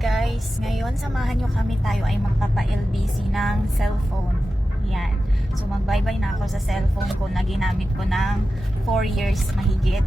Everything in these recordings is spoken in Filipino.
guys, ngayon samahan nyo kami tayo ay magpapa-LBC ng cellphone. Yan. So mag-bye-bye na ako sa cellphone ko na ginamit ko ng 4 years mahigit.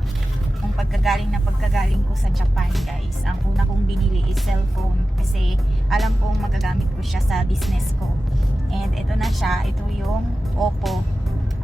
Kung pagkagaling na pagkagaling ko sa Japan guys. Ang una kong binili is cellphone kasi alam kong magagamit ko siya sa business ko. And ito na siya, ito yung Oppo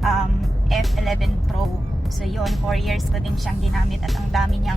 um, F11 Pro. So yun, 4 years ko din siyang ginamit at ang dami niyang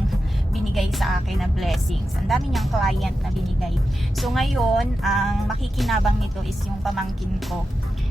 akin na blessings. Ang dami niyang client na binigay. So ngayon, ang makikinabang nito is yung pamangkin ko.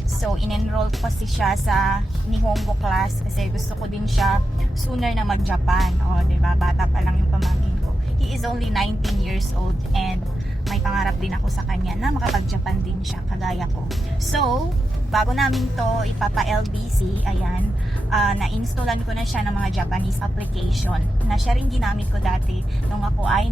So in-enroll ko kasi siya sa Nihongo class kasi gusto ko din siya sooner na mag-Japan. O, 'di ba? Bata pa lang yung pamangkin ko. He is only 19 years old and may pangarap din ako sa kanya na makapag-Japan din siya kagaya ko. So, bago namin to ipapa-LBC, ayan, ah, na-installan ko na siya ng mga Japanese application na siya rin ginamit ko dati nung ako ay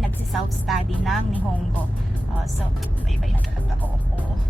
nagsi-self-study ng Nihongo. Oh, so, bye-bye na talaga ako.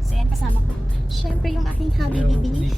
So, yan kasama ko. Siyempre, yung aking habibibi.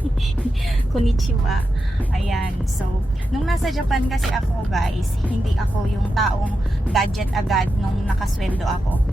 Konnichiwa. Ayan. So, nung nasa Japan kasi ako guys, hindi ako yung taong gadget agad nung nakasweldo ako.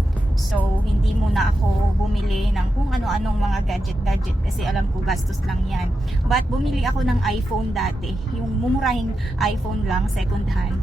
So, hindi muna ako bumili ng kung ano-anong mga gadget-gadget kasi alam ko gastos lang yan. But, bumili ako ng iPhone dati. Yung mumurahing iPhone lang, second hand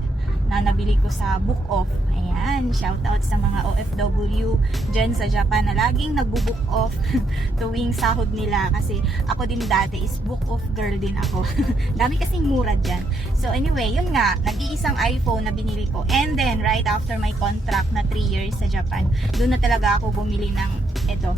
na nabili ko sa Book Off. Ayan, shout out sa mga OFW dyan sa Japan na laging nagbo-book off tuwing sahod nila kasi ako din dati is book off girl din ako. Dami kasing mura dyan. So anyway, yun nga, nag-iisang iPhone na binili ko. And then, right after my contract na 3 years sa Japan, doon na talaga ako bumili ng ito.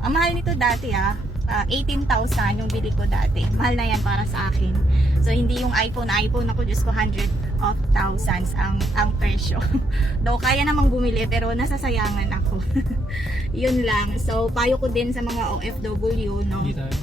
Ang mahal nito dati ah, ah, 18,000 yung bili ko dati. Mahal na yan para sa akin. So, hindi yung iPhone, iPhone ako, Diyos ko, 100 of thousands ang, ang presyo. Though, kaya namang bumili, pero nasasayangan ako. Yun lang. So, payo ko din sa mga OFW, no? Hindi tayo.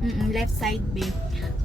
Mm-mm, left side babe.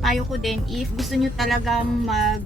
Payo ko din, if gusto nyo talagang mag,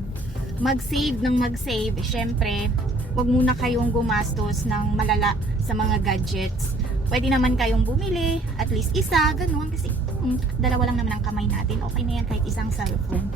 mag-save ng mag-save, syempre, wag muna kayong gumastos ng malala sa mga gadgets. Pwede naman kayong bumili, at least isa, ganun, kasi mm, dalawa lang naman ang kamay natin, okay na yan kahit isang cellphone.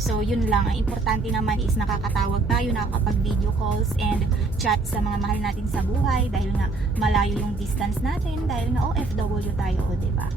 So, yun lang. Ang importante naman is nakakatawag tayo, nakakapag-video calls and chat sa mga mahal natin sa buhay dahil nga malayo yung distance natin dahil nga OFW tayo, o, diba?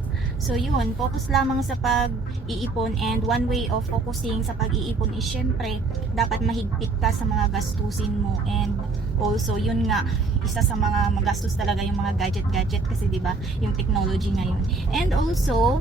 So, yun. Focus lamang sa pag-iipon and one way of focusing sa pag-iipon is syempre, dapat mahigpit ka sa mga gastusin mo and also, yun nga, isa sa mga magastos talaga yung mga gadget-gadget kasi 'di ba yung technology ngayon. And also,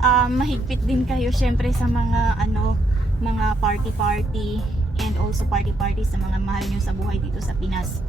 um, mahigpit din kayo syempre sa mga ano, mga party-party and also party-party sa mga mahal nyo sa buhay dito sa Pinas.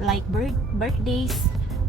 Like birth, birthdays,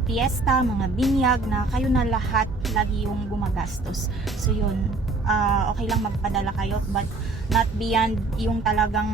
fiesta, mga binyag na kayo na lahat lagi yung gumagastos. So yun, ah, okay lang magpadala kayo but not beyond yung talagang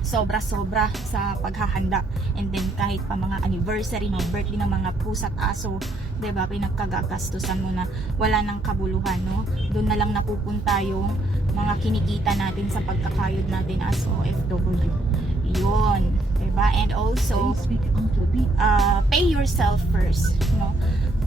sobra-sobra sa paghahanda. And then kahit pa mga anniversary, mga birthday ng mga pusa't aso, 'di ba, pinagkagagastusan mo na wala nang kabuluhan, no? Doon na lang napupunta yung mga kinikita natin sa pagkakayod natin as OFW. Yun, 'di ba? And also uh, pay yourself first, no?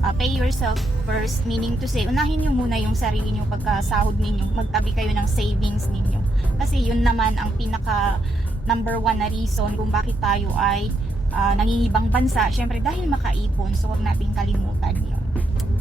Uh, pay yourself first, meaning to say, unahin nyo muna yung sarili nyo pagkasahod ninyo, magtabi kayo ng savings ninyo. Kasi yun naman ang pinaka number one na reason kung bakit tayo ay uh, nangingibang bansa. Syempre dahil makaipon, so huwag natin kalimutan yun.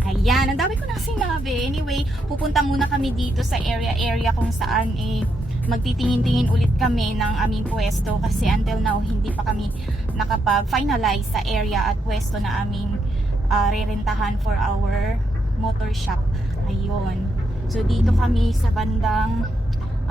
Ayan, ang dami ko na sinabi. Anyway, pupunta muna kami dito sa area-area kung saan eh, magtitingin-tingin ulit kami ng aming pwesto kasi until now hindi pa kami nakapag-finalize sa area at pwesto na aming uh, rerentahan for our motor shop. Ayun. So dito kami sa bandang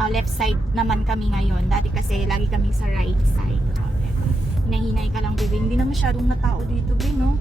uh, left side naman kami ngayon. Dati kasi lagi kami sa right side. Oh, diba? Hinahinay ka lang, bebe. Hindi na masyadong natao dito, be, no?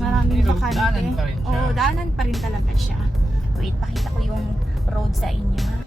Maraming bakante. daanan pa rin siya. Oo, daanan pa rin talaga siya. Wait, pakita ko yung road sa inyo. ha?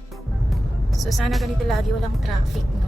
So, sana ganito lagi walang traffic, no?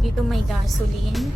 Dito may gasoline.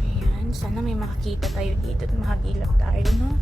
Ayan, sana may makakita tayo dito at makagilap tayo, no?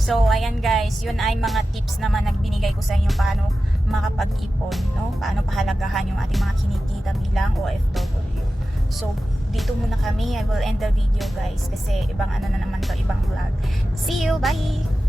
So, ayan guys, yun ay mga tips naman na binigay ko sa inyo paano makapag-ipon, no? Paano pahalagahan yung ating mga kinikita bilang OFW. So, dito muna kami. I will end the video guys kasi ibang ano na naman to, ibang vlog. See you! Bye!